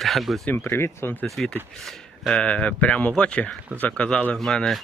Так, усім привіт, сонце світить е, прямо в очі. Заказали в мене.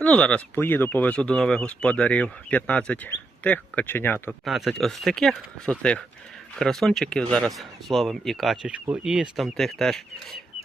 Ну, зараз поїду, повезу до нових господарів 15 тих каченяток, 15 ось таких з оцих красунчиків. Зараз зловимо і качечку, і з там тих теж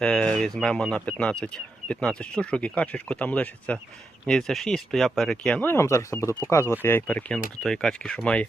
е, візьмемо на 15, 15 штучок і качечку там лишиться. Мені 6, то я перекину. Ну, я вам зараз це буду показувати, я їх перекину до тої качки, що має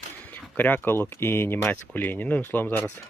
кряколок і німецьку лінію. Ну, словом, зараз.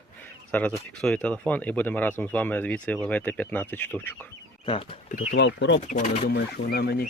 Зараз зафіксую телефон і будемо разом з вами звідси ловити 15 штучок. Так, підготував коробку, але думаю, що вона мені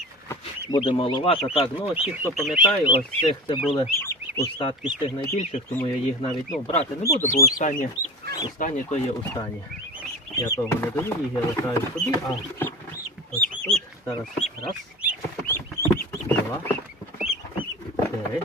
буде маловата. Так, ну ті, хто пам'ятає, ось цих це були остатки з тих найбільших, тому я їх навіть ну, брати не буду, бо останні, останні то є останні. Я того не даю, їх я лишаю собі, а ось тут зараз раз, два, три,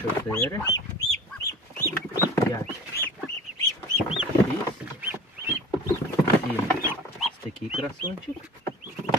чотири, п'ять. 6, 7, ось такий красунчик,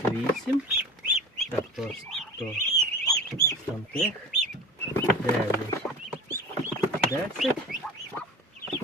8, так, то, то там тих, 9, 10,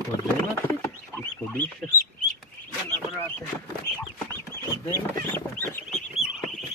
11, їх побільше не набрати, 11, так,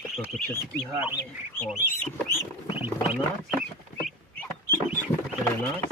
що тут ще такий гарний, он, 12, 13,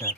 так,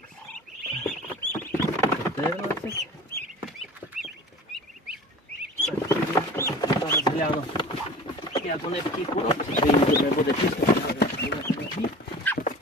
14. Зараз гляну. Як вони в тій коробці, що їм не буде тісно,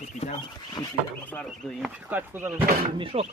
і підемо, і підемо зараз до інших. Качку зараз в мішок,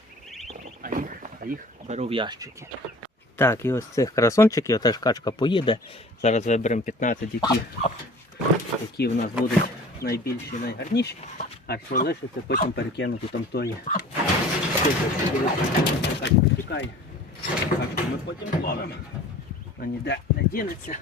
а їх, а їх беру в ящики. Так, і ось цих красончиків, теж качка поїде. Зараз виберемо 15, які, які в нас будуть найбільші найгарніші. А що лишиться, потім перекинути там тої. Качка тікає. Качку ми потім зловимо. Вона ніде не дінеться.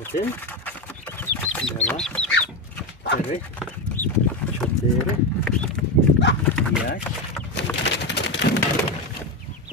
Один, два, три, чотири, п'ять.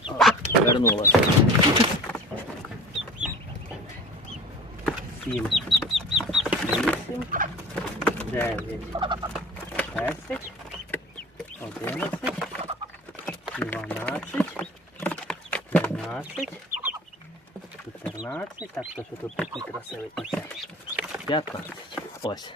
О, Вернулася. Сім, вісім, дев'ять, десять, 12, так що тут такий красивий концерт. 15. Ось.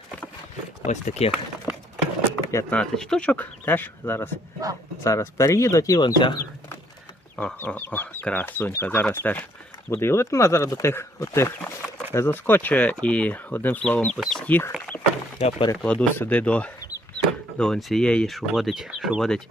Ось таких 15 штучок теж зараз зараз переїдуть і вон ця о, о, о, красунька. Зараз теж буде і вона зараз до тих отих заскочує і одним словом ось їх я перекладу сюди до до цієї, що водить, що водить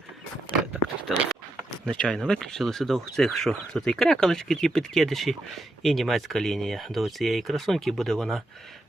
е, так, телефон. Нечайно виключилося до цих, що тут і крякалочки, ті підкидиші, і німецька лінія. До цієї красуньки буде вона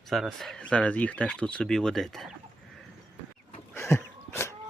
зараз, зараз їх теж тут собі водити.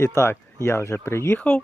І так, я вже приїхав.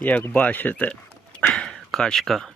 Як бачите, качка,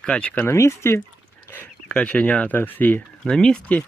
качка на місці, каченята всі на місці.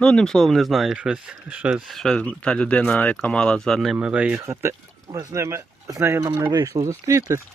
Ну, одним словом, не знаю, щось, щось, щось та людина, яка мала за ними виїхати, з ними з нею нам не вийшло зустрітись.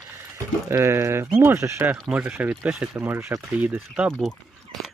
Е, може ще, може ще відпишеться, може ще приїде сюди, бо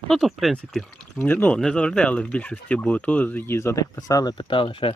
ну то в принципі, ну, не завжди, але в більшості бо то її за них писали, питали ще,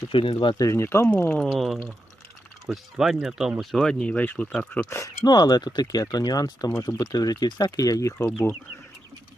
чуть два тижні тому, якось два дні тому, сьогодні і вийшло так, що. Ну, але то таке, то нюанс, то може бути в житті всякий, я їхав, бо.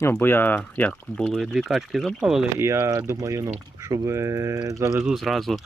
Ну, бо я як було, і дві качки замовили, і я думаю, ну, щоб е, завезу зразу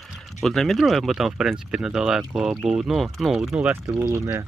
одним і другим, бо там, в принципі, недалеко, бо ну, ну, одну вести було не,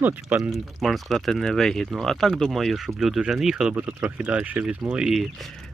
ну, типа, можна сказати, невигідно. А так думаю, щоб люди вже не їхали, бо то трохи далі візьму і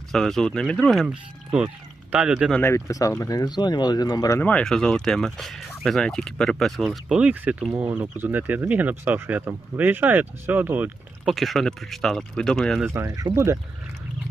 завезу одним і другим. Ну, та людина не відписала, мене не дзвонювала, номера немає, що золотими. Ми знаєте, тільки переписувалися по Олексі, тому ну, подзвонити я не міг, я написав, що я там виїжджаю, то все, ну, поки що не прочитала. Повідомлення не знаю, що буде.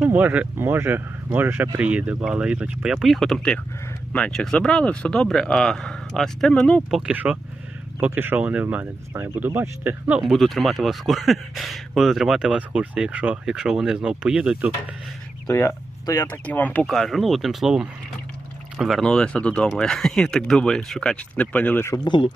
Ну, може, може, може ще приїде, але ну, типу, я поїхав, там тих менших забрали, все добре, а, а з тими, ну, поки що. Поки що вони в мене не знаю, буду бачити. Ну, буду тримати вас в курсі. буду тримати вас в курсі. Якщо, якщо вони знов поїдуть, то, то, я, то я таки вам покажу. Ну, одним словом, вернулися додому. Я так думаю, що качество не поняли, що було.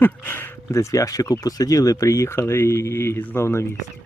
Десь в ящику посиділи, приїхали і, і знов на місці.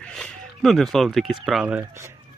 Ну, одним словом, такі справи.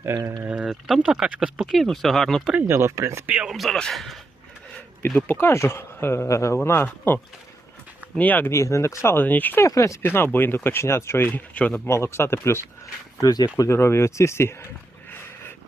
Е, там та качка спокійно, все гарно прийняла. В принципі, я вам зараз піду покажу. Е, вона, ну, ніяк їх не наксали, нічого. Я, в принципі, знав, бо індокоченят, що, і- що воно мало ксати, плюс, плюс є кольорові оці всі.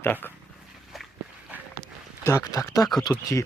Так. Так, так, так, а тут ті.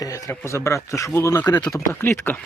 Е, треба позабрати, щоб було накрито там та клітка.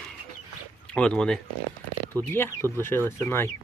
От вони тут є, тут лишилося най,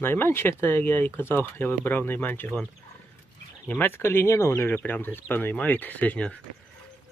найменше, так як я і казав, я вибрав найменше вон. Німецька лінія, ну вони вже прям десь певно і мають тижня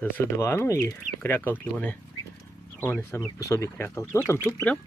з два, ну і крякалки вони. Вони саме по собі крякалки. О, там тут прям,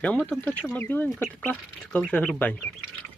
прямо там та чорно-біленька така, така вже грубенька.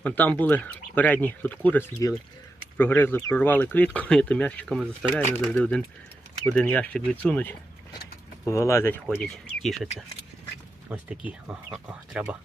Вон там були передні, тут кури сиділи, прогризли, прорвали клітку, я там ящиками заставляю, завжди один, один ящик відсунуть, вилазять, ходять, тішаться. Ось такі. О, о, о, треба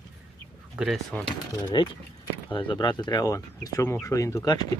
гриз вон лежить, але забрати треба он. В чому що індукачки,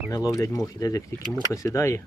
вони ловлять мухи. Десь як тільки муха сідає,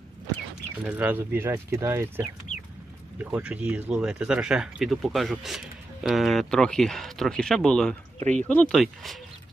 вони зразу біжать, кидаються і хочуть її зловити. Зараз ще піду покажу. Е, трохи, трохи ще було приїхав. Ну той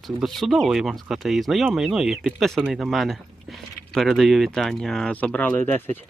це якби судовий, можна сказати, і знайомий, ну і підписаний на мене. Передаю вітання. Забрали 10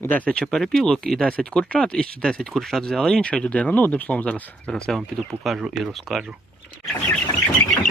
10 чеперепілок і 10 курчат, і ще 10 курчат взяла інша людина. Ну, одним словом, зараз, зараз я вам піду покажу і розкажу.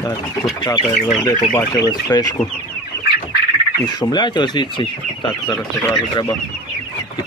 Так, курчата, як завжди, побачили спишку і шумлять ось звідси. Так, зараз одразу треба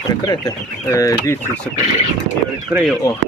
прикрити. Е, звідси секунду. Я відкрию. О.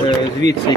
Е, звідси,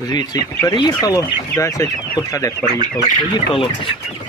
звідси переїхало. 10 курчат як переїхало, поїхало.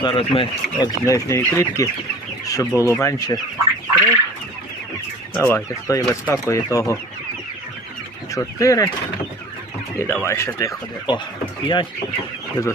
Зараз ми от з нижньої клітки, щоб було менше. Три. Давайте, хто і вискакує того. Чотири. І давай ще ти ходи. О, п'ять.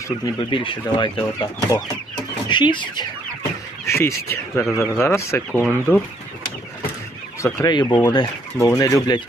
Тут ніби більше, давайте отак. О. Шість. Шість. Зараз, зараз, зараз, секунду. Закрию, бо вони, бо вони люблять,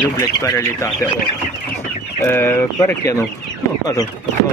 люблять перелітати. О. Е, перекинув. Ну, кажу,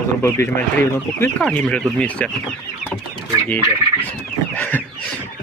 зробив більш-менш рівно по клітках, їм вже тут місця.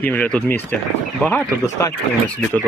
Їм вже тут місця багато, достатньо, вони собі тут.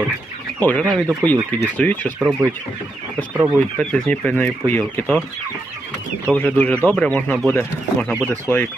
О, вже навіть до поїлки дістають, що спробують, що спробують пити з ніпельної поїлки. То, то вже дуже добре, можна буде, можна буде слоїк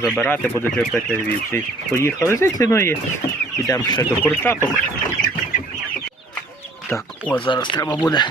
забирати, буде вже пити звідси. Поїхали звідси, ну і йдемо ще до курчаток. Так, о, зараз треба буде.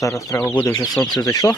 Зараз треба буде вже сонце зайшло.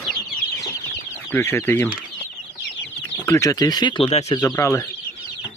Включити їм. Включити їм світло, 10 забрали.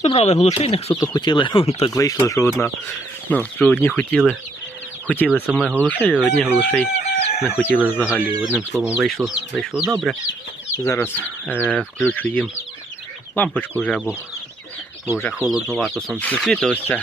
Забрали голошейних, суто хотіли, так вийшло, що одна. Ну, що одні хотіли, хотіли саме голошей, а одні голошей не хотіли взагалі. Одним словом, вийшло, вийшло добре. Зараз е, включу їм лампочку вже, бо, бо вже холодновато сонце світить. Ось це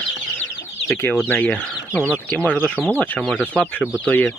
таке одне є. Ну, воно таке може то, що молодше, може слабше, бо то є.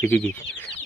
Підійдіть.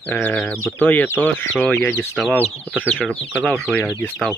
Е, бо то є то, що я діставав, то, що я вже показав, що я дістав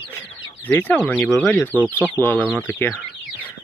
з яйця, воно ніби вилізло, обсохло, але воно таке,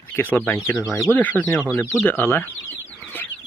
таке слабеньке. Не знаю, буде що з нього, не буде, але,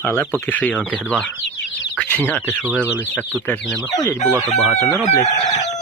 але поки що є вон тих два коченяти, що вивелись, так тут теж ними ходять, болото багато не роблять.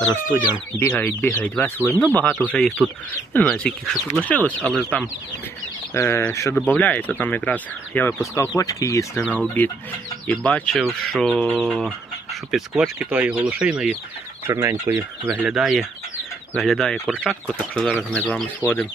Ростуть, вон, бігають, бігають весело. Ну багато вже їх тут. Не знаю, скільки ще тут лишилось, але там е, що додається, там якраз я випускав квочки їсти на обід і бачив, що, що під тої голошейної чорненької виглядає, виглядає курчатко, так що зараз ми з вами сходимо,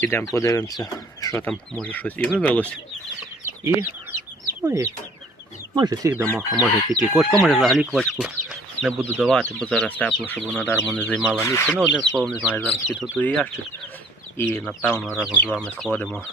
підемо подивимося, що там може щось і вивелось. І, ну і може всіх дамо, а може тільки квочку, може взагалі квочку не буду давати, бо зараз тепло, щоб вона дармо не займала місце. Ну, одним словом, не знаю, зараз підготую ящик і напевно разом з вами сходимо.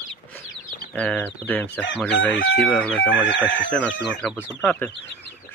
Е, подивимося, може вже і всі вивелися, може якась частина, все одно треба забрати,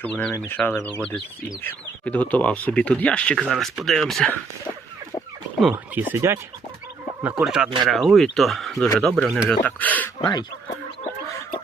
щоб вони не мішали виводити з іншим. Підготував собі тут ящик, зараз подивимося. Ну, ті сидять, на курчат не реагують, то дуже добре, вони вже так. Ай!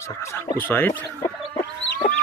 Зараз кусаються.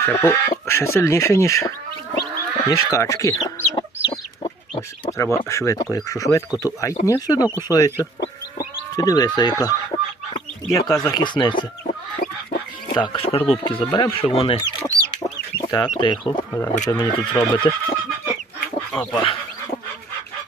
Ще, по, ще сильніше, ніж, ніж качки. Ось треба швидко, якщо швидко, то ай, ні, все одно кусається. Ти дивися, яка, яка захисниця. Так, шкарлупки заберемо, щоб вони. Так, тихо. Зараз що мені тут зробите. Опа.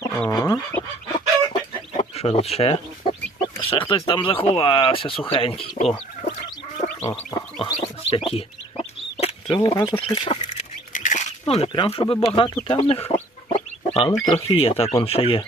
О. Що тут ще? Ще хтось там заховався сухенький. О. О, о, о, ось такі. Цього разу щось. Ну, не прям, щоб багато темних. Але трохи є, так он ще є.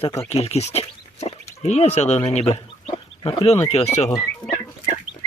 Така кількість. І є вони ніби наклюнуті ось цього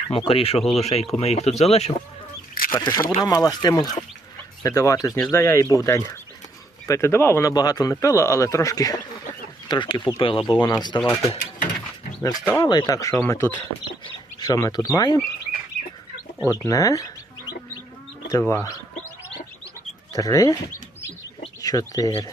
мокрішого лошейку. Ми їх тут залишимо. Щоб вона мала стимул не давати з гнізда. Я їй був день пити давав, вона багато не пила, але трошки, трошки попила, бо вона вставати не вставала. І так, що ми тут, що ми тут маємо? Одне, два, три, чотири,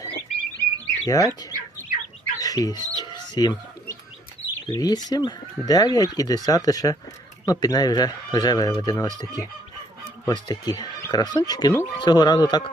п'ять, шість, сім, вісім, дев'ять і десяте ще. Ну, під нею вже, вже виведено ось такі. Ось такі красунчики. Ну, цього разу так.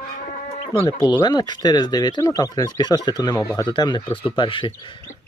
Ну, не половина, 4 з 9. Ну там, в принципі, шости то нема багато темних. Просто перші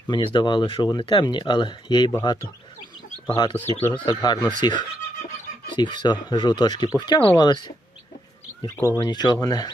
мені здавалося, що вони темні, але є й багато, багато світлого. Так гарно всіх, всіх все, жовточки повтягувались. Ні в кого нічого не,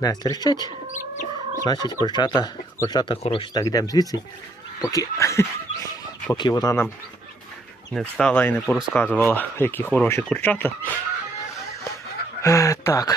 не стерчить. Значить, курчата, курчата хороші. Так, йдемо звідси, поки, поки вона нам не встала і не порозказувала, які хороші курчата. Е, так,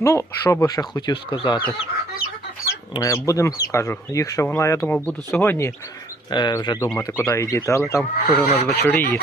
ну, що би ще хотів сказати. Е, Будемо, кажу, їх ще вона, я думав, буду сьогодні е, вже думати, куди її діти, але там вже у нас вечоріє.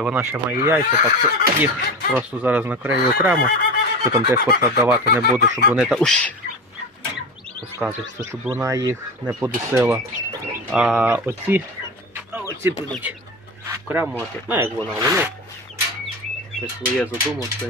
Вона ще має яйця, так їх просто зараз накрию окремо. Що там тих курчат давати не буду, щоб вони та уш! Розказується, щоб вона їх не подусила. А оці, а оці підуть окремо, ну як вона, вони щось своє задумався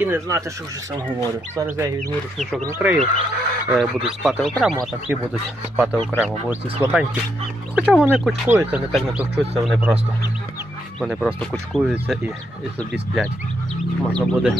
і, не знати, що вже сам говорю. Зараз я візьму рушничок накрию, е, будуть спати окремо, а там ті будуть спати окремо, бо ці слабенькі. Хоча вони кучкуються, не так не товчуться, вони просто. Вони просто кучкуються і, і собі сплять. Можна буде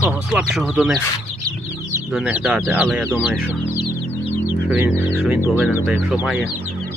того слабшого до них, до них дати, але я думаю, що, що, він, що він повинен би, якщо має,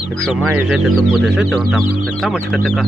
якщо має жити, то буде жити. Вон там тамочка така,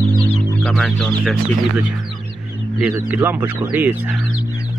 така менша, вон вже всі лізуть, лізуть під лампочку, гріються.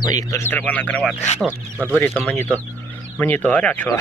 Ну їх теж треба накривати. Ну, на дворі то мені то мені то гарячого,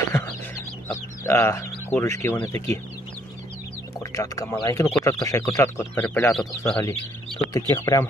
а, а курочки вони такі. Курчатка маленькі, ну курчатка ще й курчатка от перепеляти то взагалі. Тут таких прям,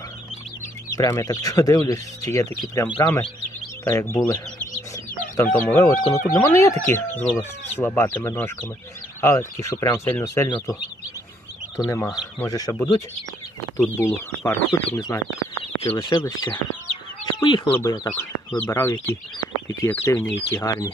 прям я так чого дивлюсь, чи є такі прям брами, так як були в тому виводку. Ну тут нема не є такі з слабатими ножками, але такі, що прям сильно-сильно, то, то нема. Може ще будуть. Тут було пару штучок, не знаю, чи. Чи поїхали би я так, вибирав, які, які активні, які гарні.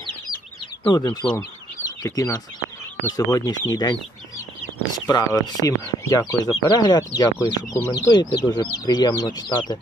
Ну, одним словом, такі нас на сьогоднішній день справи. Всім дякую за перегляд, дякую, що коментуєте. Дуже приємно читати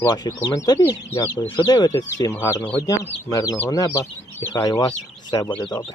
ваші коментарі. Дякую, що дивитесь. Всім гарного дня, мирного неба і хай у вас все буде добре.